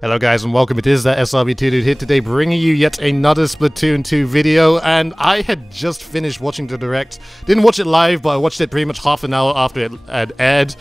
Hello guys and welcome, it is that SRB2 dude here today bringing you yet another Splatoon 2 video and I had just finished watching the direct, didn't watch it live but I watched it pretty much half an hour after it had aired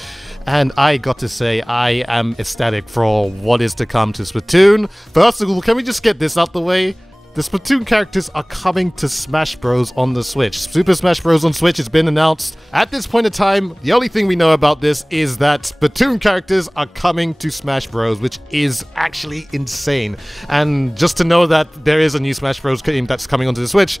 and I got to say I am ecstatic for what is to come to Splatoon. First of all, can we just get this out the way? The Splatoon characters are coming to Smash Bros. on the Switch. Super Smash Bros. on Switch has been announced. At this point in time, the only thing we know about this is that Splatoon characters are coming to Smash Bros., which is actually insane. And just to know that there is a new Smash Bros. game that's coming onto the Switch,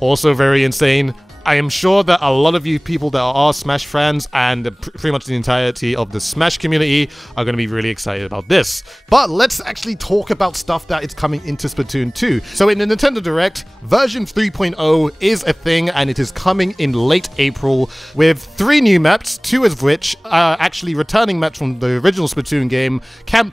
also very insane. I am sure that a lot of you people that are Smash fans and pretty much the entirety of the Smash community are going to be really excited about this. But let's actually talk about stuff that is coming into Splatoon 2. So in the Nintendo Direct, version 3.0 is a thing and it is coming in late April with three new maps, two of which are actually returning maps from the original Splatoon game, Camp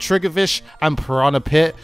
Triggerfish and Piranha Pit.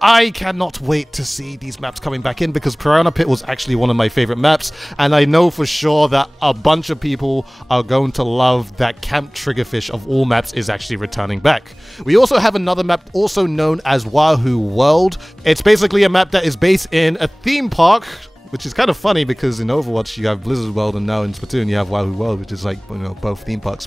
I cannot wait to see these maps coming back in because Piranha Pit was actually one of my favorite maps, and I know for sure that a bunch of people are going to love that Camp Triggerfish of all maps is actually returning back. We also have another map also known as Wahoo World. It's basically a map that is based in a theme park which is kind of funny because in Overwatch you have Blizzard World and now in Splatoon you have Wahoo World, which is like, you know, both theme parks.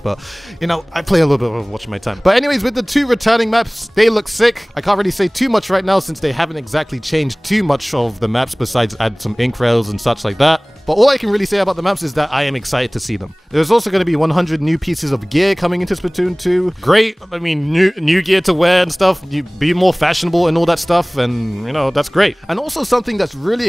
But, you know, I play a little bit of Overwatch in my time. But anyways, with the two returning maps, they look sick. I can't really say too much right now since they haven't exactly changed too much of the maps besides add some ink rails and such like that. But all I can really say about the maps is that I am excited to see them. There's also going to be 100 new pieces of gear coming into Splatoon 2. Great, I mean, new new gear to wear and stuff. You be more fashionable and all that stuff, and you know that's great. And also something that's really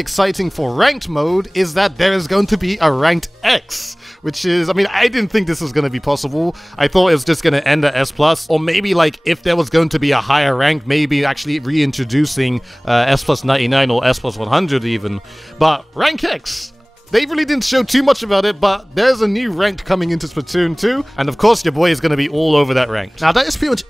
exciting for ranked mode is that there is going to be a ranked X which is, I mean, I didn't think this was going to be possible. I thought it was just going to end at S+, plus, or maybe like if there was going to be a higher rank, maybe actually reintroducing uh, S plus 99 or S plus 100 even. But rank X, they really didn't show too much about it, but there's a new rank coming into Splatoon 2, and of course your boy is going to be all over that rank. Now that is pretty much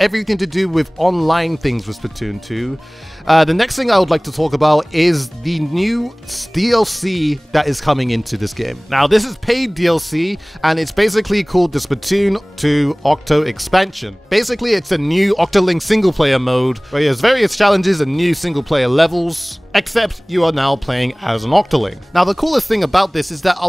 everything to do with online things with Splatoon 2. Uh, the next thing I would like to talk about is the new DLC that is coming into this game. Now, this is paid DLC, and it's basically called the Splatoon 2 Octo Expansion. Basically, it's a new Octoling single-player mode, where there's various challenges and new single-player levels, except you are now playing as an Octoling. Now, the coolest thing about this is that a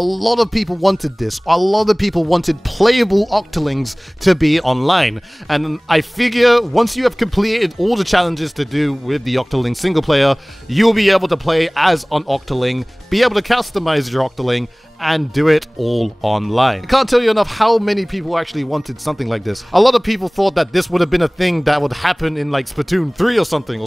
lot of people wanted this. A lot of people wanted playable Octolings to be online. And I figure once you have completed all the challenges to do with the Octoling single player, you'll be able to play as an Octoling, be able to customize your Octoling, and do it all online. I can't tell you enough how many people actually wanted something like this. A lot of people thought that this would have been a thing that would happen in like Splatoon 3 or something, or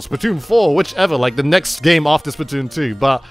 Splatoon 4, whichever, like the next game after Splatoon 2, but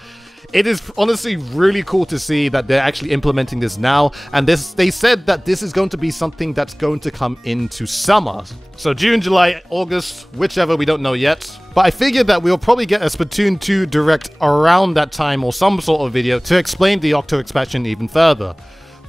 it is honestly really cool to see that they're actually implementing this now. And this they said that this is going to be something that's going to come into summer. So June, July, August, whichever, we don't know yet. But I figured that we'll probably get a Splatoon 2 Direct around that time or some sort of video to explain the Octo expansion even further.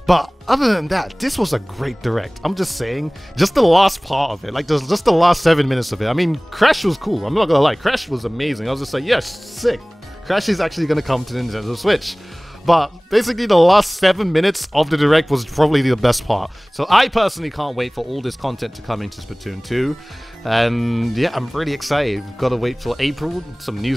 But other than that, this was a great direct. I'm just saying, just the last part of it, like just the last seven minutes of it. I mean, Crash was cool. I'm not gonna lie, Crash was amazing. I was just like, yes, sick. Crash is actually going to come to the Nintendo Switch. But basically, the last seven minutes of the direct was probably the best part. So I personally can't wait for all this content to come into Splatoon 2. And yeah, I'm really excited. We've got to wait till April, some new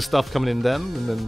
stuff coming in then, and then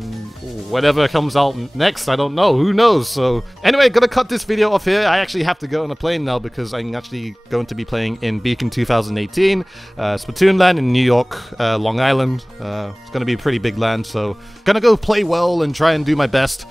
whatever comes out next, I don't know. Who knows? So anyway, gonna cut this video off here. I actually have to go on a plane now because I'm actually going to be playing in Beacon 2018, uh, Splatoon land in New York, uh, Long Island. Uh, it's gonna be a pretty big land, so gonna go play well and try and do my best.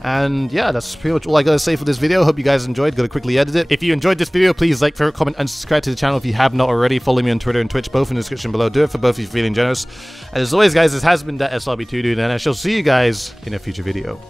And yeah, that's pretty much all I gotta say for this video. Hope you guys enjoyed. Gotta quickly edit it. If you enjoyed this video, please like, favorite, comment, and subscribe to the channel if you have not already. Follow me on Twitter and Twitch, both in the description below. Do it for both if you're feeling generous. And as always, guys, this has been that SRB2 dude, and I shall see you guys in a future video.